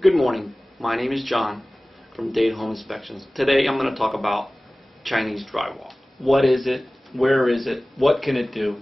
Good morning. My name is John from Dade Home Inspections. Today I'm going to talk about Chinese drywall. What is it? Where is it? What can it do?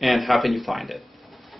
And how can you find it?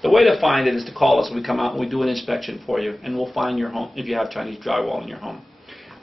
The way to find it is to call us. We come out and we do an inspection for you, and we'll find your home if you have Chinese drywall in your home.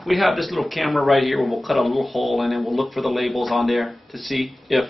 We have this little camera right here where we'll cut a little hole in and we'll look for the labels on there to see if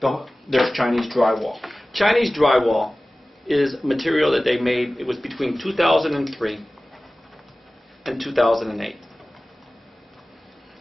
the, there's Chinese drywall. Chinese drywall is material that they made, it was between 2003 and 2008.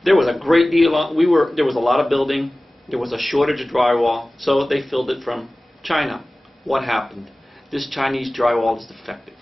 There was a great deal, on, we were, there was a lot of building, there was a shortage of drywall, so they filled it from China. What happened? This Chinese drywall is defective.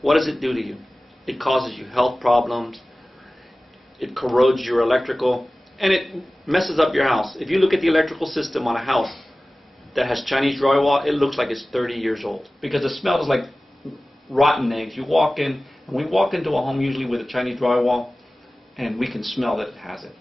What does it do to you? It causes you health problems, it corrodes your electrical, and it messes up your house. If you look at the electrical system on a house that has Chinese drywall, it looks like it's 30 years old because it smells like rotten eggs. You walk in, and we walk into a home usually with a Chinese drywall, and we can smell that it has it.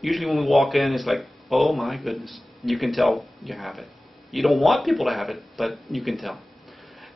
Usually when we walk in, it's like, oh my goodness, you can tell you have it. You don't want people to have it, but you can tell.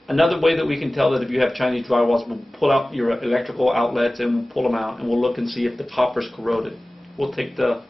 Another way that we can tell that if you have Chinese drywalls, we'll pull out your electrical outlets and we'll pull them out and we'll look and see if the copper's corroded. We'll take the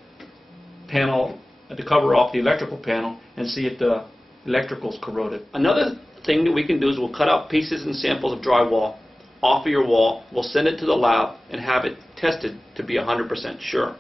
panel, the cover off the electrical panel and see if the electrical's corroded. Another thing that we can do is we'll cut out pieces and samples of drywall off of your wall, we'll send it to the lab and have it tested to be 100% sure.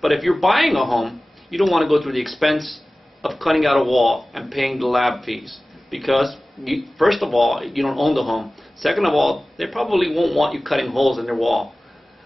But if you're buying a home, you don't want to go through the expense of cutting out a wall and paying the lab fees because you, first of all, you don't own the home. Second of all, they probably won't want you cutting holes in their wall,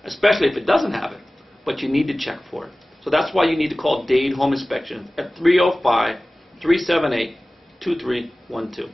especially if it doesn't have it. But you need to check for it. So that's why you need to call Dade Home Inspection at 305 378 2312.